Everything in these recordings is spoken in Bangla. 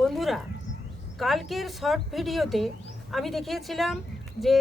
বন্ধুরা, কালকের শর্ট ভিডিওতে আমি দেখিয়েছিলাম যে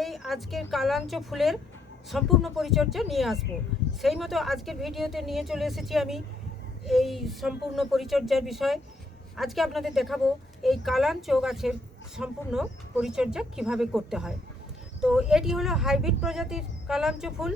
এই আজকের কালাঞ্চ ফুলের সম্পূর্ণ পরিচর্যা নিয়ে আসব। সেই মতো আজকের ভিডিওতে নিয়ে চলে এসেছি আমি এই সম্পূর্ণ পরিচর্যার বিষয়। আজকে আপনাদের দেখাবো এই কালাঞ্চ গাছের সম্পূর্ণ পরিচর্যা কীভাবে করতে হয়। তো এটি হলো হাইব্রিড প্রজাতির কালাঞ্চ ফুল,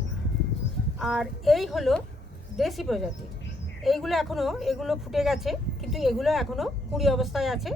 আর এই হলো দেশি প্রজাতির। এইগুলো এখনও এগুলো ফুটে গেছে, কিন্তু এগুলো এখনও কুড়ি অবস্থায় আছে।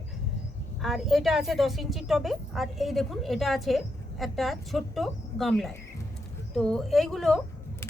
আর এটা আছে দশ ইঞ্চির টবে, আর এই দেখুন, এটা আছে একটা ছোট্ট গামলায়। তো এইগুলো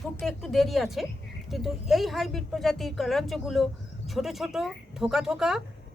ফুটতে একটু দেরি আছে, কিন্তু এই হাইব্রিড প্রজাতির কালাঞ্চগুলো ছোট ছোট, থোকা থোকা,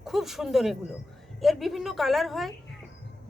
খুব সুন্দর এগুলো। এর বিভিন্ন কালার হয়,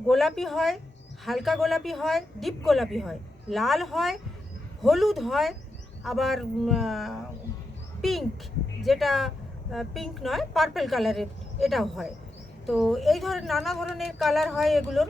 গোলাপি হয়, হালকা গোলাপি হয়, ডিপ গোলাপি হয়। লাল হয়, হলুদ হয়, আবার পিঙ্ক। যেটা পিঙ্ক নয় পার্পেল কালারের এটাও হয়। তো এই ধরনের নানা ধরনের কালার হয় এগুলোর।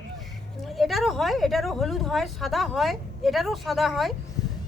এটারও হয়, এটারও হলুদ হয়, সাদা হয়, এটারও সাদা হয়।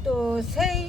তো সেই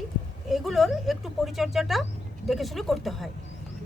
এগুলোর একটু পরিচর্যাটা দেখে শুনে করতে হয়।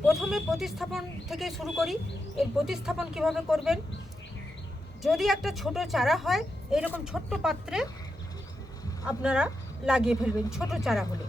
প্রথমে প্রতিস্থাপন থেকে শুরু করি। এর প্রতিস্থাপন কীভাবে করবেন? যদি একটা ছোট চারা হয় এইরকম ছোট্ট পাত্রে আপনারা লাগিয়ে ফেলবেন, ছোট চারা হলে।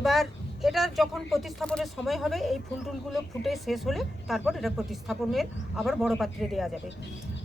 এবার এটা যখন প্রতিস্থাপনের সময় হবে, এই ফুল টুলগুলো ফুটে শেষ হলে তারপর এটা প্রতিস্থাপনের আবার বড় পাত্রে দেওয়া যাবে।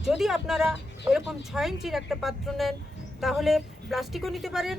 যদি আপনারা এরকম ছয় ইঞ্চির একটা পাত্র নেন, তাহলে প্লাস্টিকও নিতে পারেন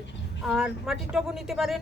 আর মাটির টবও নিতে পারেন।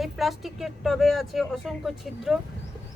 এই প্লাস্টিকের টবে আছে অসংখ্য ছিদ্র।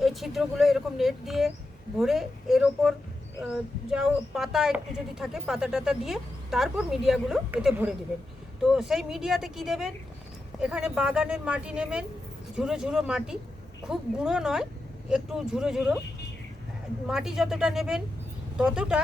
এই ছিদ্রগুলো এরকম নেট দিয়ে ভরে এর ওপর যাও পাতা একটু যদি থাকে, পাতা টাতা দিয়ে তারপর মিডিয়াগুলো এতে ভরে দেবেন। তো সেই মিডিয়াতে কি দেবেন? এখানে বাগানের মাটি নেবেন ঝুড়ো ঝুড়ো মাটি, খুব গুঁড়ো নয়, একটু ঝুড়ো ঝুড়ো মাটি যতটা নেবেন, ততটা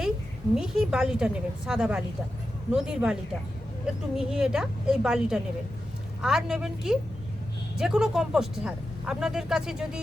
এই মিহি বালিটা নেবেন, সাদা বালিটা, নদীর বালিটা। একটু মিহি এটা, এই বালিটা নেবেন। আর নেবেন কি? যে কোনো কম্পোস্ট সার। আপনাদের কাছে যদি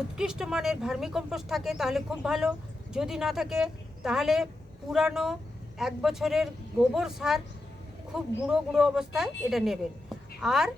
উৎকৃষ্ট মানের ভার্মি কম্পোস্ট থাকে, তাহলে খুব ভালো। যদি না থাকে, তাহলে পুরানো এক বছরের গোবর সার খুব গুঁড়ো গুঁড়ো অবস্থায় এটা নেবেন। আর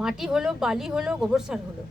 মাটি হলো, বালি হলো, গোবর সার হলো।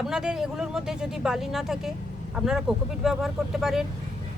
আপনাদের এগুলোর মধ্যে যদি বালি না থাকে, আপনারা কোকোপিট ব্যবহার করতে পারেন,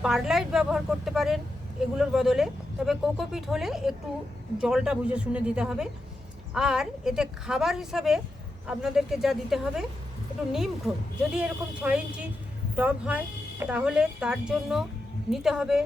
পারলাইট ব্যবহার করতে পারেন এগুলোর বদলে। তবে কোকোপিট হলে একটু জলটা বুঝে শুনে দিতে হবে। আর এতে খাবার হিসাবে আপনাদেরকে যা দিতে হবে, একটু নিম খোল যদি এরকম ছয় ইঞ্চি টব হয়, তাহলে তার জন্য নিতে হবে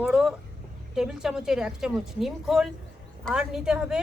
বড় টেবিল চামচের এক চামচ নিম খোল আর নিতে হবে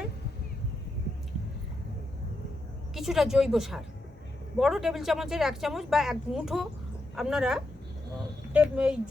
কিছুটা জৈব সার। বড় টেবিল চামচের এক চামচ বা এক মুঠো আপনারা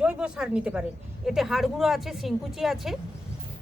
জৈব সার নিতে পারেন। এতে হাড়গুঁড়ো আছে শিংকুচি আছে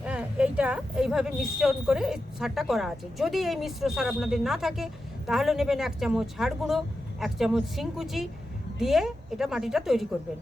হ্যাঁ, এইটা এইভাবে মিশ্রণ করে এই সারটা করা আছে। যদি এই মিশ্র সার আপনাদের না থাকে তাহলে নেবেন এক চামচ হাড়গুঁড়ো এক চামচ শিংকুচি দিয়ে এটা মাটিটা তৈরি করবেন।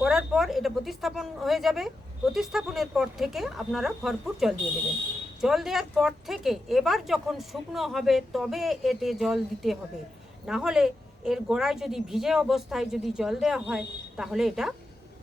করার পর এটা প্রতিস্থাপন হয়ে যাবে। প্রতিস্থাপনের পর থেকে আপনারা ভরপুর জল দিয়ে দেবেন। জল দেওয়ার পর থেকে এবার যখন শুকনো হবে, তবে এতে জল দিতে হবে। না হলে এর গোড়ায় যদি ভিজে অবস্থায় যদি জল দেওয়া হয়, তাহলে এটা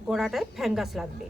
গোড়াটায় ফ্যাঙ্গাস লাগবে।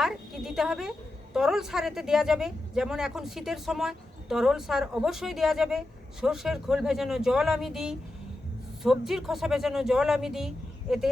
আর কি দিতে হবে? তরল সার এতে দেওয়া যাবে। যেমন এখন শীতের সময় তরল সার অবশ্যই দেওয়া যাবে। সর্ষের খোল ভেজানো জল আমি দিই, সবজির খোসা ভেজানো জল আমি দিই এতে।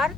আর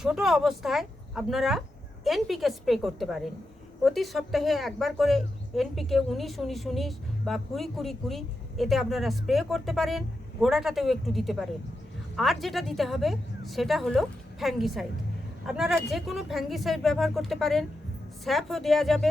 ছোট অবস্থায় আপনারা এনপিকে স্প্রে করতে পারেন। প্রতি সপ্তাহে একবার করে এনপিকে উনিশ উনিশ উনিশ বা কুড়ি কুড়ি কুড়ি এতে আপনারা স্প্রে করতে পারেন, গোড়াটাতেও একটু দিতে পারেন। আর যেটা দিতে হবে, সেটা হলো ফ্যাঙ্গিসাইড। আপনারা যে কোনো ফ্যাঙ্গিসাইড ব্যবহার করতে পারেন, স্যাপও দেওয়া যাবে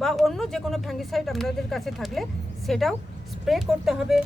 বা অন্য যে কোনো ফ্যাঙ্গিসাইড আপনাদের কাছে থাকলে সেটাও স্প্রে করতে হবে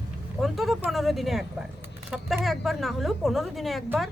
অন্তত পনেরো দিনে একবার। সপ্তাহে একবার না হলেও পনেরো দিনে একবার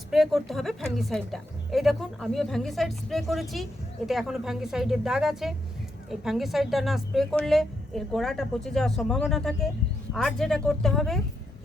স্প্রে করতে হবে ফ্যাঙ্গিসাইডটা। এই দেখুন, আমিও ভ্যাঙ্গিসাইড স্প্রে করেছি। এতে এখনও ভ্যাঙ্গিসাইডের দাগ আছে। এই ভ্যাঙ্গিসাইডটা না স্প্রে করলে এর গোড়াটা পচে যাওয়ার সম্ভাবনা থাকে। আর যেটা করতে হবে,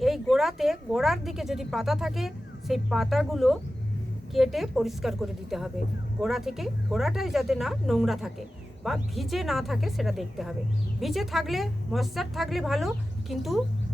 এই গোড়াতে, গোড়ার দিকে যদি পাতা থাকে, সেই পাতাগুলো কেটে পরিষ্কার করে দিতে হবে। গোড়া থেকে গোড়াটাই যাতে না নোংরা থাকে বা ভিজে না থাকে সেটা দেখতে হবে। ভিজে থাকলে ময়েশ্চার থাকলে ভালো, কিন্তু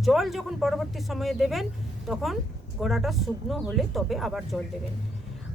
জল যখন পরবর্তী সময়ে দেবেন, তখন গোড়াটা শুকনো হলে তবে আবার জল দেবেন।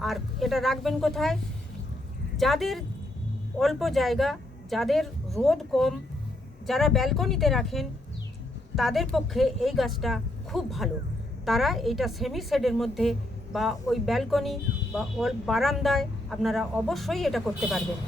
আর এটা রাখবেন কোথায়? যাদের অল্প জায়গা, যাদের রোদ কম, যারা ব্যালকনিতে রাখেন, তাদের পক্ষে এই গাছটা খুব ভালো। তারা এইটা সেমি শেডের মধ্যে বা ওই ব্যালকনি বা বারান্দায় আপনারা অবশ্যই এটা করতে পারবেন।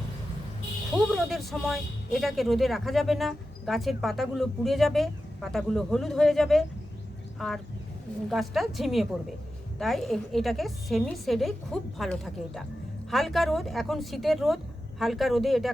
খুব রোদের সময় এটাকে রোদে রাখা যাবে না, গাছের পাতাগুলো পুড়ে যাবে, পাতাগুলো হলুদ হয়ে যাবে, আর গাছটা ঝিমিয়ে পড়বে। তাই এটাকে সেমি শেডে খুব ভালো থাকে এটা। হালকা রোদ, এখন শীতের রোদ, হালকা রোদে এটা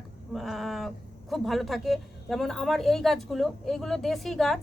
খুব ভালো থাকে। যেমন আমার এই গাছগুলো এইগুলো দেশি গাছ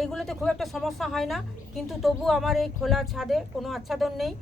এইগুলোতে খুব একটা সমস্যা হয় না, কিন্তু তবু আমার এই খোলা ছাদে কোনো আচ্ছাদন নেই।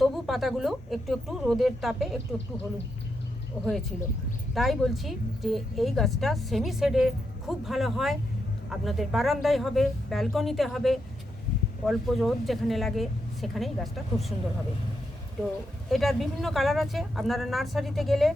তবু পাতাগুলো একটু একটু রোদের তাপে একটু একটু হলুদ হয়েছিল। তাই বলছি যে এই গাছটা সেমি শেডে খুব ভালো হয়। আপনাদের বারান্দায় হবে ব্যালকনিতে হবে। অল্প রোদ যেখানে লাগে, সেখানেই গাছটা খুব সুন্দর হবে। তো এটার বিভিন্ন কালার আছে, আপনারা নার্সারিতে গেলে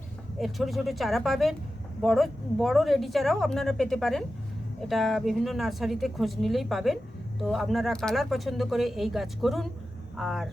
এর ছোটো ছোটো চারা পাবেন। বড় বড় রেডি চারাও আপনারা পেতে পারেন। এটা বিভিন্ন নার্সারিতে খোঁজ নিলেই পাবেন। তো আপনারা কালার পছন্দ করে এই গাছ করুন। আর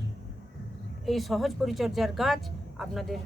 এই সহজ পরিচর্যার গাছ আপনাদের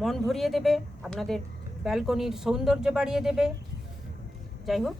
মন ভরিয়ে দেবে, আপনাদের ব্যালকনির সৌন্দর্য বাড়িয়ে দেবে। যাই হোক,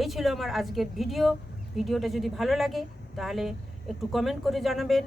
এই ছিল আমার আজকের ভিডিও। ভিডিওটা যদি ভালো লাগে তাহলে একটু কমেন্ট করে জানাবেন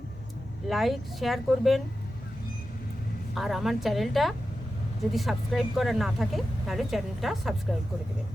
লাইক শেয়ার করবেন। আর আমার চ্যানেলটা যদি সাবস্ক্রাইব করা না থাকে, তাহলে চ্যানেলটা সাবস্ক্রাইব করে দেবেন।